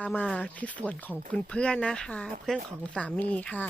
พามาที่สวนของคุณเพื่อนนะคะ เพื่อนของสามีค่ะ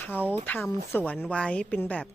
เขาทำสวนไว้เป็นแบบ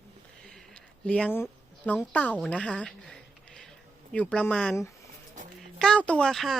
เลี้ยงน้องเต่านะคะ อยู่ประมาณ9ตัวค่ะ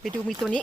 ไปดูมีตัวนี้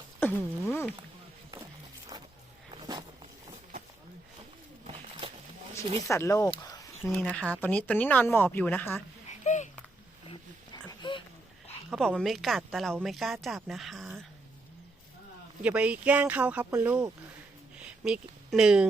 ชีวิตสัตว์โลกนี่นะคะ ตัวนี้ตัวนี้นอนหมอบอยู่นะคะ เขาบอกมันไม่กัดแต่เราไม่กล้าจับนะคะ อย่าไปแกล้งเขาครับคุณลูก มีหนึ่ง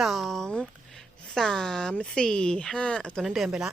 สองสามสี่ห้าตัวนั้นเดินไปละ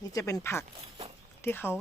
นี่จะเป็นผักที่เขา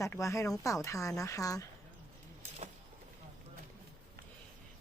จัดไว้ให้น้องเต่าทานนะคะ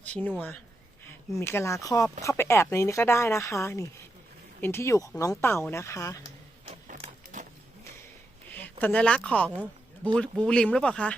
ชินัว มีกะลาครอบเข้าไปแอบในนี้ก็ได้นะคะ นี่เป็นที่อยู่ของน้องเต่านะคะ สัญลักษณ์ของบูบูริมหรือเปล่าคะ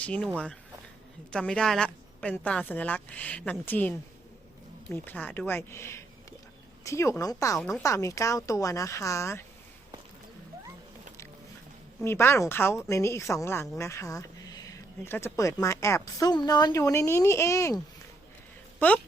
ชีหนัวจำไม่ได้ละเป็นตราสัญลักษณ์หนังจีน มีพระด้วย ที่อยู่น้องเต่าน้องเต่ามีเก้าตัวนะคะ มีบ้านของเขาในนี้อีกสองหลังนะคะนี่ก็จะเปิดมาแอบซุ่มนอนอยู่ในนี้นี่เองปุ๊บ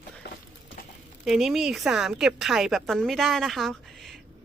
ในนี้มีอีกสามเก็บไข่แบบนั้นไม่ได้นะคะ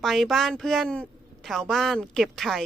ไปบ้านเพื่อน แถวบ้านเก็บไข่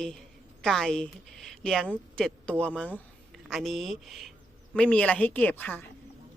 ไก่เลี้ยงเจ็ดตัวมั้ง อันนี้ไม่มีอะไรให้เก็บค่ะ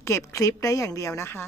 เก็บคลิปได้อย่างเดียวนะคะ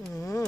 อืม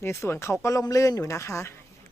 ในสวนเขาก็ล่มเลื่อนอยู่นะคะ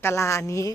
กะลาอันนี้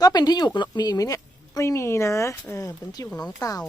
ก็เป็นที่อยู่มีอีกไหมเนี่ย ไม่มีนะเออเป็นที่อยู่ของน้องเต่า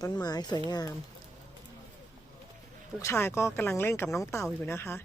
ต้นไม้สวยงาม ลูกชายก็กำลังเล่นกับน้องเต่าอยู่นะคะ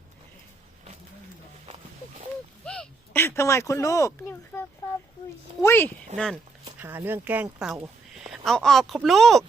ทำไมคุณลูก Ne veux pas bouger. อุ้ยนั่น หาเรื่องแกล้งเต่า เอาออกครับลูก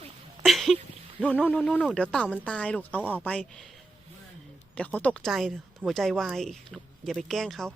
โนโนโนโนโนเดี๋ยวเต่ามันตายลูก เอาออกไป เดี๋ยวเขาตกใจหัวใจวายอีกลูกอย่าไปแกล้งเขา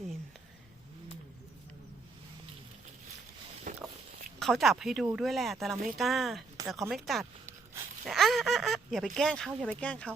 นี่เขาจับให้ดูด้วยแหละ แต่เราไม่กล้า แต่เขาไม่กัดแต่ อะอะอะอย่าไปแกล้งเขาอย่าไปแกล้งเขา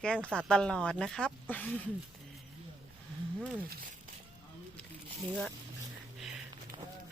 แกล้งสัตว์ตลอดนะครับนี่ก็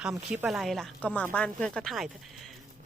ทำคลิปอะไรล่ะ ก็มาบ้านเพื่อนก็ถ่าย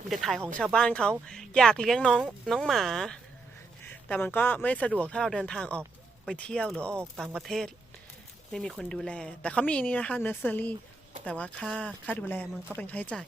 มีแต่ถ่ายของชาวบ้านเขาอยากเลี้ยงน้องน้องหมา แต่มันก็ไม่สะดวกถ้าเราเดินทางออกไปเที่ยวหรือออกต่างประเทศ ไม่มีคนดูแล แต่เขามีนี่นะคะเนอร์เซอรี่แต่ว่าค่าค่าดูแลมันก็เป็นค่าใช้จ่าย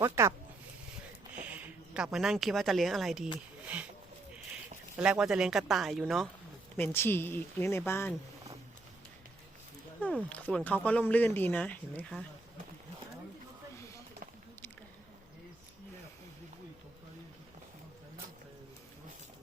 ว่ากลับ กลับมานั่งคิดว่าจะเลี้ยงอะไรดีตอนแรกว่าจะเลี้ยงกระต่ายอยู่เนาะเหม็นฉี่อีกเลี้ยงในบ้านส่วนเขาก็ล่มลื่นดีนะ เห็นไหมคะ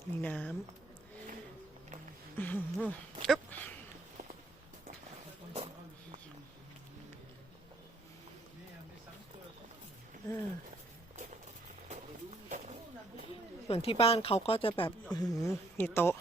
มีน้ำอื้อหืออึ๊บเออ ส่วนที่บ้านเขาก็จะแบบมีโต๊ะ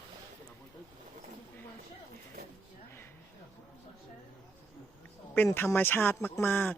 เป็นธรรมชาติมาก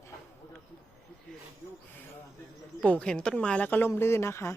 ๆ ปลูกเห็นต้นไม้แล้วก็ล่มลื่นนะคะ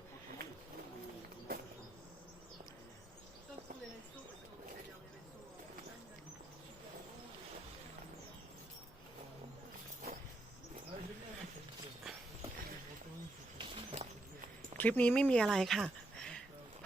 คลิปนี้ไม่มีอะไรค่ะ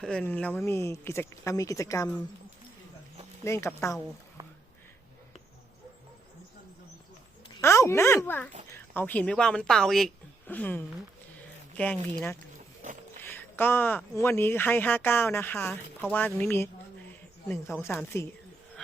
เพอิญเราไม่มีกิจเรามีกิจกรรมเล่นกับเตาเอ้านั่น Noah. เอาหินไม่ว่ามันเต่าอีกอื้อหือแกล้งดีนะ ก็งวดนี้ให้ห้าเก้านะคะ เพราะว่าตรงนี้มีหนึ่งสองสามสี่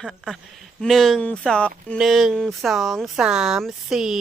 ห้าอะหนึ่งสองหนึ่งสองสามสี่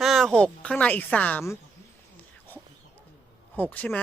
ห้าหกข้างในอีกสามหกหกใช่ไหม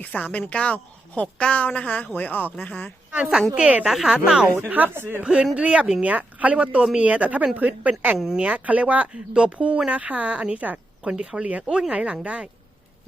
อีกสามเป็นเก้าหกเก้านะคะ หวยออกนะคะการสังเกตนะคะ เต่าถ้าพื้นเรียบอย่างเงี้ยเขาเรียกว่าตัวเมีย แต่ถ้าเป็นพื้นเป็นแอ่งเงี้ยเขาเรียกว่าตัวผู้นะคะ อันนี้จากคนที่เขาเลี้ยงอุ้ยไงายหลังได้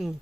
อืม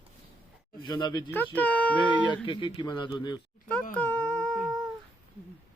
J'en avais dit, ici, mais il y a quelqu'un qui m'en a donné aussi.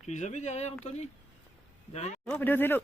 Tu les avais derrière, Anthony Derrière โอ้ไปดูสิลูก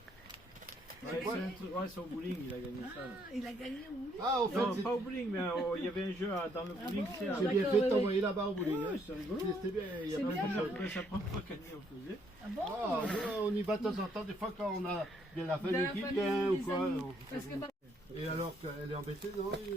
Ouais, c'est un truc- ouais, c'est au bowling, il a gagné ça. là. Il a gagné au bout. Ah, au fait, Non, c'est- pas au bowling, mais euh, il y avait un jeu à- dans le bowling, tu sais. à- j'ai bien d'accord, fait de ouais, t'envoyer là-bas au bowling. hein. C'est rigolo. C'était bien, il y a C'est pas bien. de chose. Après, ça prend pas qu'année on faisait. Ah bon Ah, nous, on y va de temps en temps, des fois quand on a de la De famille la qui famille, vient ou des quoi. amis. on- Parce que ma- Et alors qu'elle est embêtée, non euh,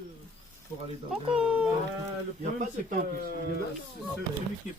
Pour aller dans Bah, le Il y a problème, pas de c'est temps que plus. Il y en a, euh, ce- ce- celui qui est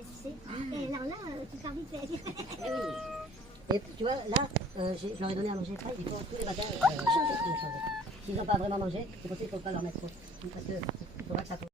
alors là, euh, tu pars vite fait. Et tu vois, là, euh, je leur ai donné à manger frais, il faut tous les matins euh, changer, de changer. S'ils n'ont pas vraiment mangé, c'est possible qu'il ne faut pas leur mettre trop. Parce que il faudra que ça tombe.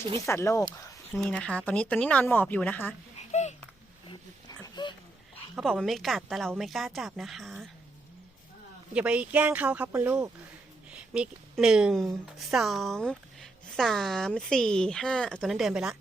ชีวิตสัตว์โลกนี่นะคะ ตอนนี้ตัวนี้นอนหมอบอยู่นะคะ เขาบอกมันไม่กัดแต่เราไม่กล้าจับนะคะ อย่าไปแกล้งเขาครับคุณลูก มีหนึ่งสองสามสี่ห้าตัวนั้นเดินไปละ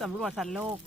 สำรวจสัตว์โลก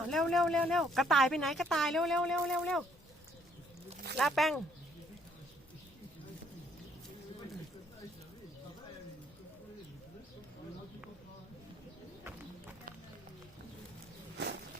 เอาเร็วเร็วเร็วเร็วกระต่ายไปไหนกระต่ายเร็วเร็วเร็วเร็วเร็วลาแป้ง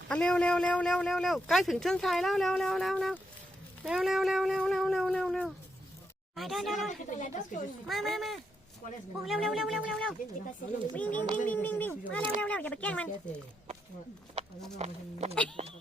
เอาเร็วเร็วเร็วเร็วเร็วเร็วใกล้ถึงเส้นชัยแล้วเร็วเร็วเร็วเร็วเร็วเร็วเร็วเร็วเร็วเร็วเร็วเร็วมาเดินเดินมามามาโอ้เร็วเร็วเร็วเร็วเร็วเร็ววิ่งวิ่งวิ่งวิ่งวิ่งวิ่งมาเร็วเร็วเร็วอย่าไปแกล้งมัน 嗯，反正就是没什。